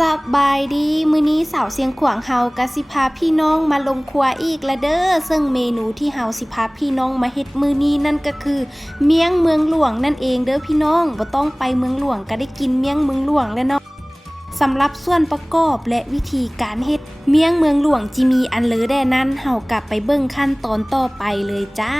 สบายดีมื้อนี้สาวเสียงขวางเฮากะสิพาพี่น้องมาลงครัวอีกละเด้อซึ่งเมนูที่เฮาสิพาพี่น้องมาเฮ็ดมื้อนี้นั่นก็คือ เมี่ยงเมืองหลวงนั่นเองเด้อพี่น้องบ่ต้องไปเมืองหลวงก็ได้กินเมี่ยงเมืองหลวงแล้วเนาะสำหรับส่วนประกอบและวิธีการเฮ็ด เมี่ยงเมืองหลวงจิมีอันเลอแด่นั้นเฮากลับไปเบิ่งขั้นตอนต่อไปเลยจ้า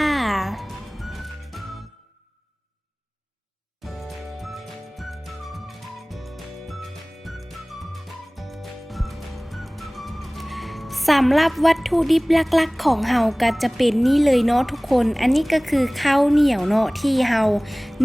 สำหรับวัตถุดิบหลักๆ ของเฮาก็จะเป็นนี่เลยเนาะทุกคน อันนี้ก็คือข้าวเหนียวเนาะที่เฮา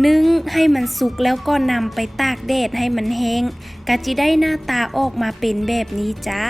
นึ่งให้มันสุกแล้วก็นำไปตากแดดให้มันแห้งก็จะได้หน้าตาออกมาเป็นแบบนี้จ้า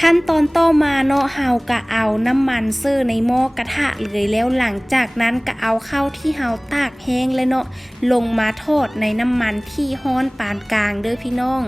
ขั้นตอนต่อมาเนาะเฮาก็เอาน้ำมันเซอร์ในหม้อกระทะเลยแล้วหลังจากนั้นก็เอาข้าวที่เฮาตากแห้งแล้วเนาะลงมาทอดในน้ำมันที่ฮ้อนปานกลางเด้อพี่น้อง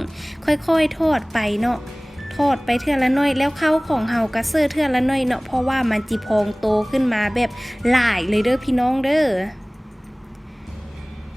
ค่อยๆทอดไปเนาะ ทอดไปเทื่อละน้อยแล้วเข้าของเฮากระเซอร์เทื่อละน้อยเนาะเพราะว่ามันจีพองโตขึ้นมาแบบหลายเลยเด้อพี่น้องเด้อ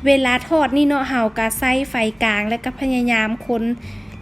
เวลาทอดนี่เนาะเฮากะใส่ไฟกลางแล้วก็พยายามคน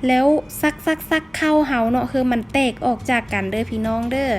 แล้วซักซักซักเข้าเฮาเนาะคือมันแตกออกจากกันเด้อพี่น้องเด้อ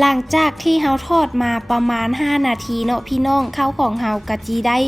หลังจากที่เฮาทอดมาประมาณ 5 นาทีเนาะพี่น้องข้าวของเฮากะจีได้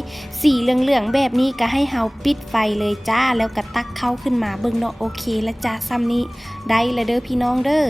สีเหลืองๆแบบนี้ก็ให้เฮาปิดไฟเลยจ้า แล้วก็ตักเข้าขึ้นมาเบิ่งเนาะโอเคแล้วจ้าซ้ำนี้ได้แล้วเด้อพี่น้องเด้อ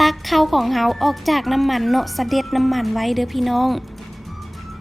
ตักเข้าของเฮาออกจากน้ำมันเนาะเสด็จน้ำมันไว้เด้อพี่น้อง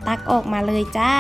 ตักออกมาเลยจ้า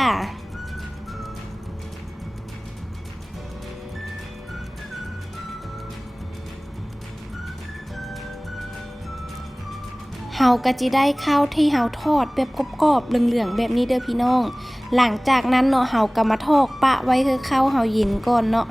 เฮาก็จิได้ข้าวที่เฮาทอดแบบกรอบๆเหลืองๆแบบนี้เด้อพี่น้อง หลังจากนั้นเนาะเฮาก็มาทอกปะไว้คือข้าวเฮาเย็นก่อนเนาะ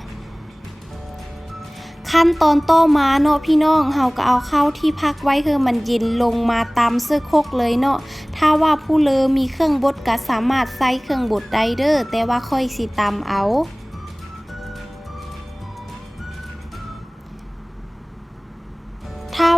ขั้นตอนต่อมาเนาะพี่น้องเฮาก็เอาข้าวที่พักไว้คือมันเย็นลงมาตามเสื้อโคกเลยเนาะ ถ้าว่าผู้เลอมีเครื่องบดก็สามารถใส่เครื่องบดได้เด้อแต่ว่าค่อยสิตำเอา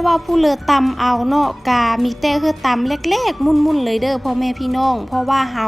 ว่าผู้เลอตำเอาเนาะกามีแต่คือตำแรกๆ มุ่นๆเลยเด้อพ่อแม่พี่น้อง เพราะว่าเฮา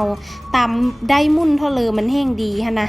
ตำได้มุ่นเท่าเลยมันแห้งดีฮะนะ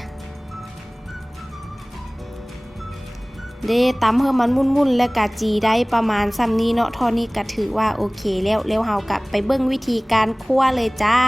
เด้ตำเพื่อมันมุ่นๆและกะจีได้ประมาณซ้ำนี้เนาะท่อนี้ก็ถือว่าโอเคแล้วแล้วเฮากลับไปเบิ่งวิธีการคั่วเลยจ้า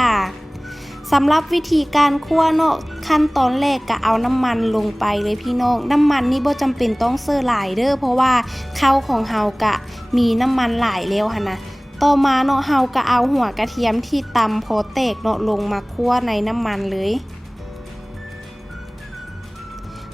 สำหรับวิธีการคั่วเนาะขั้นตอนแรกก็เอาน้ำมันลงไปเลยพี่น้อง น้ำมันนี่บ่จำเป็นต้องเสื้อหลายเด้อเพราะว่าข้าวของเฮากะมีน้ำมันหลายแล้วหั่นนะต่อมาเนาะเฮาก็เอาหัวกระเทียมที่ตำพอแตกเนาะลงมาคั่วในน้ำมันเลย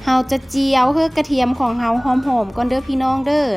เฮาจะเจียวคือกระเทียมของเฮาหอมๆก่อนเด้อพี่น้องเด้อ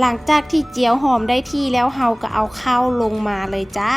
หลังจากที่เจียวหอมได้ที่แล้วเฮาก็เอาข้าวลงมาเลยจ้า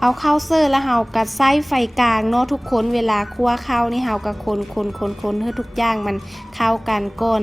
เอาข้าวเซอร์แล้วเฮาก็ใส่ไฟกลางเนาะทุกคนเวลาคั่วข้าวนี่เฮาก็คนคนคนคนให้ทุกอย่างมันเข้ากันก่อน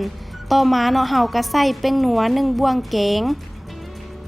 ต่อมาเนาะเฮาก็ใส่เป้งหนัวหนึ่งบ้วงแกง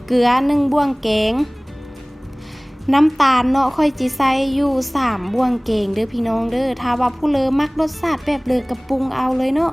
เกลือหนึ่งบ้วงแกงน้ำตาลเนาะค่อยจิใส่อยู่สามบ่วงเก่งเด้อพี่น้องเด้อถ้าว่าผู้เลอมักรสชาติแบบเลือกระปรุงเอาเลยเนาะ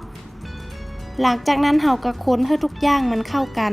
หลังจากนั้นเฮากะคนให้ทุกอย่างมันเข้ากัน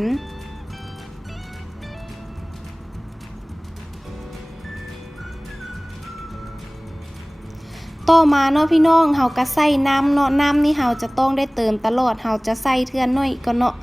ต่อมาเนาะพี่น้องเฮาก็ใส่น้ำเนาะน้ำนี่เฮาจะต้องได้เติมตลอดเฮาจะใส่เทือนหน่อยก็เนาะ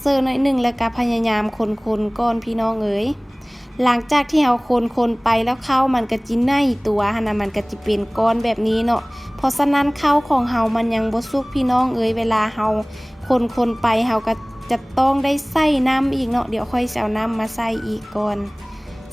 เซอร์หน่อยหนึ่งแล้วก็พยายามคนๆก่อนพี่น้องเอ๋ยหลังจากที่เราคนคนๆไปแล้วข้าวมันก็จิในตัวหันะมันก็จะเป็นก้อนแบบนี้เนาะเพราะฉะนั้นข้าวของเฮามันยังบ่สุกพี่น้องเอ้ยเวลาเฮาคนคนๆไปเฮาก็จะต้องได้ใส่น้ำอีกเนาะเดี๋ยวค่อยเอาน้ำมาใส่อีกก่อน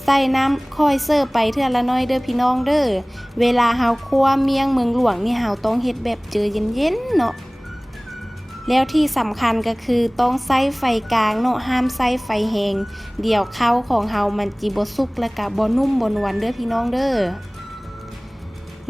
ใส่น้ำค่อยเสิร์ฟไปเทื่อละน้อยเด้อพี่น้องเด้อ เวลาเฮาคั่วเมียงเมืองหลวงนี่เฮาต้องเฮ็ดแบบเจอเย็นๆเนาะ แล้วที่สำคัญก็คือต้องใส่ไฟกลางเนาะห้ามใส่ไฟแหงเดี๋ยวข้าวของเฮามันจีบสุกและกะบ,บนุ่มบนวันเด้อพี่น้องเด้อ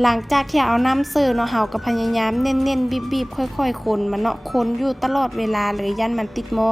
หลังจากที่เอาน้ำเสิร์ฟเนาะเฮาก็พยายามเน้นๆบีบๆค่อยๆคนมันเนาะคนอยู่ตลอดเวลาเลยยันมันติดหม้อ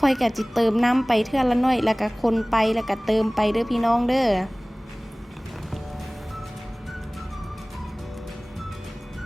ค่อยกะจิเติมน้ำไปเทื่อละน้อยแล้วก็คนไปแล้วก็เติมไปเด้อพี่น้องเด้อ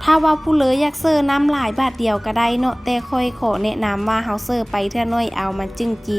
ถ้าว่าผู้เลยอยากเซอร์น้ำหลายบาทเดียวก็ได้เนาะแต่ค่อยขอแนะนำว่าเฮาเซอร์ไปเท่าน้อยเอามันจึงจี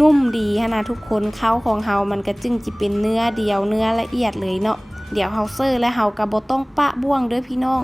นุ่มดีฮะนะทุกคนข้าวของเฮามันก็จึงจิเป็นเนื้อเดียวเนื้อละเอียดเลยเนาะ เดี๋ยวเฮาเซอร์และเฮาก็บ่ต้องปะบ่วงเด้อพี่น้อง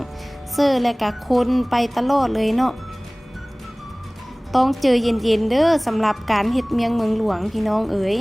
เซอร์และก็คนไปตลอดเลยเนาะต้องเจอเย็นๆเด้อสำหรับการเฮ็ดเมียงเมืองหลวงพี่น้องเอ๋ย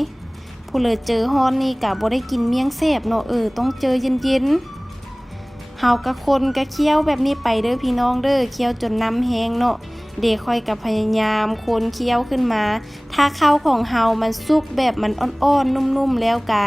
ผู้เลยเจอฮอนนี่ก็บ่ได้กินเมียงแซ่บเนาะเออต้องเจอเย็นๆเฮาก็คนก็เคี่ยวแบบนี้ไปเด้อพี่น้องเด้อเคี่ยวจนน้ำแห้งเนาะ เดค่อยกับพยายามคนเคี้ยวขึ้นมา ถ้าข้าวของเฮามันสุกแบบมันอ่อนๆนุ่มๆแล้วกะ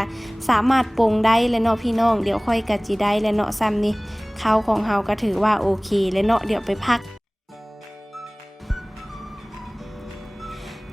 สามารถปรุงได้เลยเนาะพี่น้อง เดี๋ยวค่อยกะจิได้เลยเนาะซ้ำนี่ข้าวของเฮาก็ถือว่าโอเคเลยเนาะเดี๋ยวไปพัก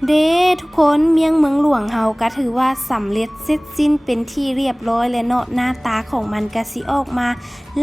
เด้ทุกคนเมียงเมืองหลวงเฮาก็ถือว่าสำเร็จเสร็จสิ้นเป็นที่เรียบร้อยแล้วเนาะหน้าตาของมันก็สิออกมา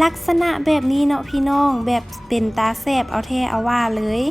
ลักษณะแบบนี้เนาะพี่น้องแบบเป็นตาแซบเอาแท้เอาว่าเลย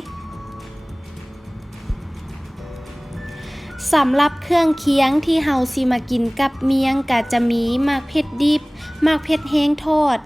สำหรับเครื่องเคียงที่เฮาสิมากินกับเมียงก็จะมีหมากเผ็ดดิบหมากเผ็ดแห้งทอด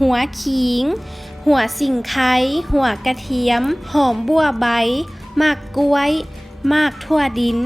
หัวขิง หัวสิงไคหัวกระเทียม หอมบัวใบหมากกล้วยหมากทั่วดิน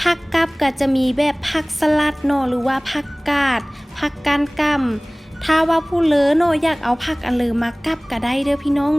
ผักกับก็จะมีแบบผักสลัดเนหรือว่าผักกาดผักกานกำถ้าว่าผู้เลอเนอยากเอาผักอันเลอมากับก็ได้เด้อพี่น้อง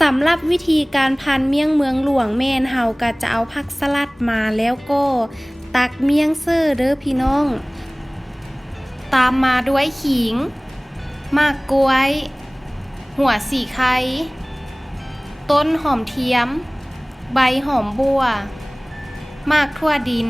สำหรับวิธีการพันเมี่ยงเมืองหลวงแม่นเฮาก็จะเอาผักสลัดมาแล้วก็ ตักเมี่ยงเซอร์เด้อพี่น้อง ตามมาด้วยขิงมากกล้วย หัวสีไข่ต้นหอมเทียม ใบหอมบัว มากทั่วดิน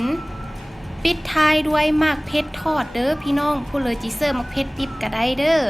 ปิดท้ายด้วยมากเพชรทอดเด้อพี่น้องผู้เลยจิเซอร์มากเพชรดิบก็ได้เด้อ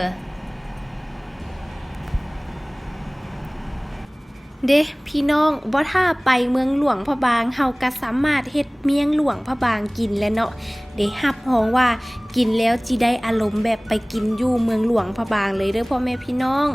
เด้พี่น้องบ่ถ้าไปเมืองหลวงพะบางเฮาก็สามารถเฮ็ดเมียงหลวงพะบางกินแล้วเนาะเด้ฮับฮ้องว่ากินแล้วจิได้อารมณ์แบบไปกินอยู่เมืองหลวงพะบางเลยเด้อพ่อแม่พี่น้อง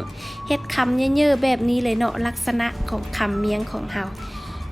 เฮ็ดคำเยอะๆแบบนี้เลยเนาะลักษณะของคำเมียงของเฮา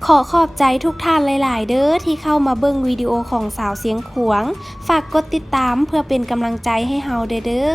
ขอขอบใจทุกท่านหลาย ๆ เด้อที่เข้ามาเบิ่งวิดีโอของสาวเสียงขวง ฝากกดติดตามเพื่อเป็นกำลังใจให้เฮาเด้อเด้อ